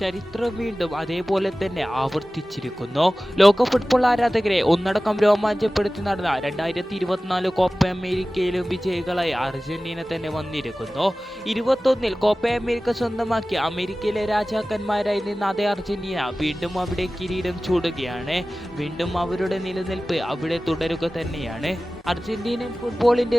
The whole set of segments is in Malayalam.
ചരിത്രം വീണ്ടും അതേപോലെ തന്നെ ആവർത്തിച്ചിരിക്കുന്നു. ലോക ഫുട്ബോൾ ആരാധകരെ ഒന്നടക്കം രോമാഞ്ചപ്പെടുത്തി നടന്ന രണ്ടായിരത്തി ഇരുപത്തിനാല് കോപ്പ അമേരിക്കയിലും വിജയികളായി അർജന്റീന തന്നെ വന്നിരിക്കുന്നു. ഇരുപത്തൊന്നിൽ കോപ്പ അമേരിക്ക സ്വന്തമാക്കി അമേരിക്കയിലെ രാജാക്കന്മാരായി നിന്ന അതേ അർജന്റീന വീണ്ടും അവിടെ കിരീടം ചൂടുകയാണ്. വീണ്ടും അവരുടെ നിലനിൽപ്പ് അവിടെ തുടരുക തന്നെയാണ്. അർജന്റീനൻ ഫുട്ബോളിന്റെ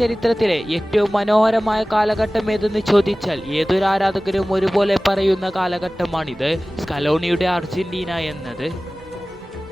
ചരിത്രത്തിലെ ഏറ്റവും മനോഹരമായ കാലഘട്ടം ഏതെന്ന് ചോദിച്ചാൽ ഏതൊരു ആരാധകരും ഒരുപോലെ പറയുന്ന കാലഘട്ടമാണിത്. സ്കലോണിയുടെ അർജന്റീന എന്നത്.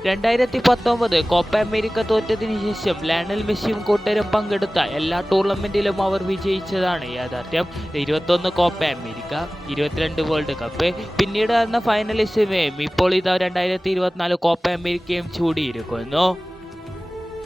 രണ്ടായിരത്തി പത്തൊമ്പത് കോപ്പ അമേരിക്ക തോറ്റതിനു ശേഷം ലയണൽ മെസ്സിയും കൂട്ടരും പങ്കെടുത്ത എല്ലാ ടൂർണമെന്റിലും അവർ വിജയിച്ചതാണ് യാഥാർത്ഥ്യം. ഇരുപത്തൊന്ന് കോപ്പ അമേരിക്ക ഇരുപത്തിരണ്ട് വേൾഡ് കപ്പ്. പിന്നീട് നടന്ന ഫൈനലിസ്റ്റുമേയും ഇപ്പോൾ ഇതാ രണ്ടായിരത്തി ഇരുപത്തിനാല് കോപ്പ അമേരിക്കയും ചൂടിയിരിക്കുന്നു.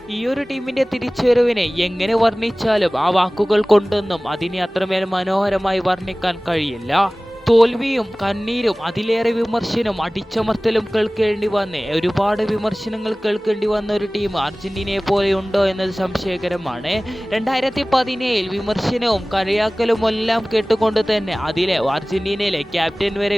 ഈ ഒരു ടീമിന്റെ തിരിച്ചുവരവിനെ എങ്ങനെ വർണിച്ചാലും ആ വാക്കുകൾ കൊണ്ടൊന്നും അതിനെ അത്രമേൽ മനോഹരമായി വർണിക്കാൻ കഴിയില്ല. തോൽവിയും കണ്ണീരും അതിലേറെ വിമർശനവും അടിച്ചമർത്തലും കേൾക്കേണ്ടി വന്ന്. ഒരുപാട് വിമർശനങ്ങൾ കേൾക്കേണ്ടി വന്ന ഒരു ടീം അർജന്റീനയെ പോലെ ഉണ്ടോ എന്നത് സംശയകരമാണ്. രണ്ടായിരത്തി പതിനേഴിൽ വിമർശനവും കളിയാക്കലും എല്ലാം കേട്ടുകൊണ്ട് തന്നെ അതിലെ അർജന്റീനയിലെ ക്യാപ്റ്റൻ വരെ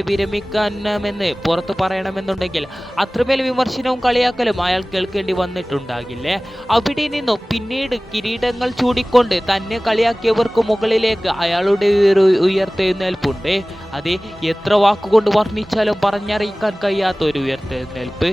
വിരമിക്കാനാമെന്ന് പുറത്തു പറയണമെന്നുണ്ടെങ്കിൽ അത്രമേൽ വിമർശനവും കളിയാക്കലും അയാൾ കേൾക്കേണ്ടി വന്നിട്ടുണ്ടാകില്ലേ? അവിടെ നിന്നും പിന്നീട് കിരീടങ്ങൾ ചൂടിക്കൊണ്ട് തന്നെ കളിയാക്കിയവർക്ക് മുകളിലേക്ക് അയാളുടെ ഒരു ഉയർത്തെഴുന്നേൽപ്പുണ്ട്. അത് എത്ര വാക്കുകൊണ്ട് വർണിച്ചാലും പറഞ്ഞറിയിക്കാൻ കഴിയാത്ത ഒരു ഉയർത്തെഴുന്നേൽപ്പ്.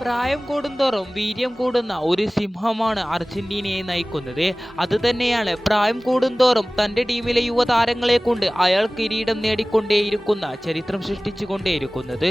പ്രായം കൂടുന്തോറും വീര്യം കൂടുന്ന ഒരു സിംഹമാണ് അർജന്റീനയെ നയിക്കുന്നത്. അത് തന്നെയാണ് പ്രായം കൂടുന്തോറും തന്റെ ടീമിലെ യുവതാരങ്ങളെ കൊണ്ട് അയാൾ കിരീടം നേടിക്കൊണ്ടേയിരിക്കുന്ന ചരിത്രം സൃഷ്ടിച്ചുകൊണ്ടേയിരിക്കുന്നത്.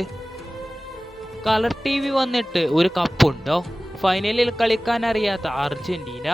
കളർ ടി വി വന്നിട്ട് ഒരു കപ്പുണ്ടോ? ഫൈനലിൽ കളിക്കാൻ അറിയാത്ത അർജന്റീന.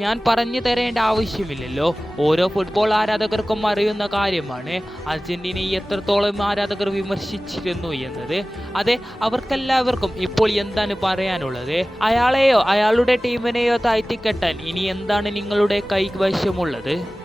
ഞാൻ പറഞ്ഞു തരേണ്ട ആവശ്യമില്ലല്ലോ. ഓരോ ഫുട്ബോൾ ആരാധകർക്കും അറിയുന്ന കാര്യമാണ്. അർജന്റീനയെ എത്രത്തോളം ആരാധകർ വിമർശിച്ചിരുന്നു എന്നത്. അതെ അവർക്കെല്ലാവർക്കും ഇപ്പോൾ എന്താണ് പറയാനുള്ളത്? അയാളെയോ അയാളുടെ ടീമിനെയോ താഴ്ത്തിക്കെട്ടാൻ ഇനി എന്താണ് നിങ്ങളുടെ കൈവശമുള്ളത്?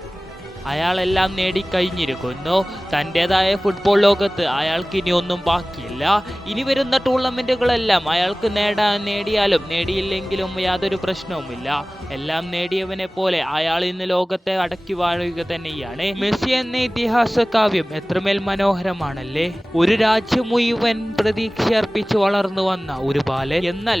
അയാളെല്ലാം നേടിക്കഴിഞ്ഞിരിക്കുന്നു. തന്റെതായ ഫുട്ബോൾ ലോകത്ത് അയാൾക്ക് ഇനി ഒന്നും ബാക്കിയില്ല. ഇനി വരുന്ന ടൂർണമെന്റുകളെല്ലാം അയാൾക്ക് നേടാൻ നേടിയാലും നേടിയില്ലെങ്കിലും യാതൊരു പ്രശ്നവുമില്ല. എല്ലാം നേടിയവനെ പോലെ അയാൾ ഇന്ന് ലോകത്തെ അടക്കി വാഴുക തന്നെയാണ്. മെസ്സി എന്ന ഇതിഹാസ കാവ്യം എത്രമേൽ മനോഹരമാണല്ലേ? ഒരു രാജ്യം മുഴുവൻ പ്രതീക്ഷ അർപ്പിച്ച് വളർന്നു വന്ന ഒരു ബാലൻ എന്നാൽ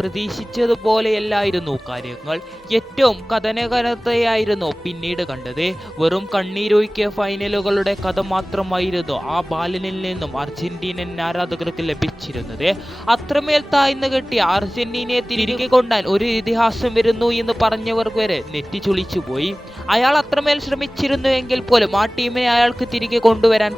പ്രതീക്ഷിച്ചതുപോലെയല്ലായിരുന്നു കാര്യങ്ങൾ. ഏറ്റവും കഥനകനത്തെയായിരുന്നു പിന്നീട് കണ്ടത്. വെറും കണ്ണീരൊഴുക്കിയ ഫൈനലുകളുടെ കഥ മാത്രമായിരുന്നു ആ ബാലനിൽ നിന്നും അർജന്റീനൻ ആരാധകർക്ക് ലഭിച്ചിരുന്നത്. അത്രമേൽ താഴ്ന്നു കെട്ടി അർജന്റീനയെ തിരികെ കൊണ്ടാൽ ഒരു ഇതിഹാസം വരുന്നു എന്ന് പറഞ്ഞവർ വരെ നെറ്റി ചുളിച്ചുപോയി അയാൾ അത്രമേൽ ശ്രമിച്ചിരുന്നു എങ്കിൽ പോലും ആ ടീമിനെ അയാൾക്ക് തിരികെ കൊണ്ടുവരാൻ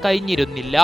കഴിഞ്ഞിരുന്നില്ല.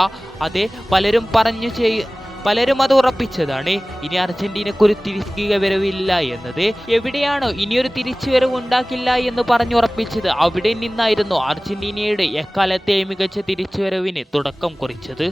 അതെ പലരും പറഞ്ഞു ചെയ് പലരും അത് ഉറപ്പിച്ചതാണ്. ഇനി അർജന്റീനക്ക് ഒരു തിരികെ വരവില്ല എന്നത് എവിടെയാണോ ഇനിയൊരു തിരിച്ചുവരവ് ഉണ്ടാക്കില്ല എന്ന് പറഞ്ഞുറപ്പിച്ചത് അവിടെ നിന്നായിരുന്നു അർജന്റീനയുടെ എക്കാലത്തെ മികച്ച തിരിച്ചുവരവിന് തുടക്കം കുറിച്ചത്.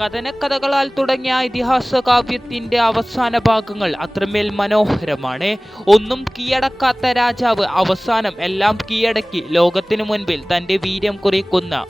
കഥനക്കഥകളാൽ തുടങ്ങിയ ഇതിഹാസ കാവ്യത്തിന്റെ അവസാന ഭാഗങ്ങൾ അത്രമേൽ മനോഹരമാണ്. ഒന്നും കീഴടക്കാത്ത രാജാവ് അവസാനം എല്ലാം കീഴടക്കി ലോകത്തിനു മുൻപിൽ തന്റെ വീര്യം കുറിക്കുന്ന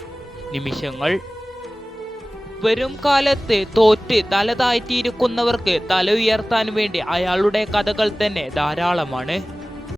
നിമിഷങ്ങൾ. വരും കാലത്ത് തോറ്റ് തല താഴ്ത്തിയിരിക്കുന്നവർക്ക് തല ഉയർത്താൻ വേണ്ടി അയാളുടെ കഥകൾ തന്നെ ധാരാളമാണ്.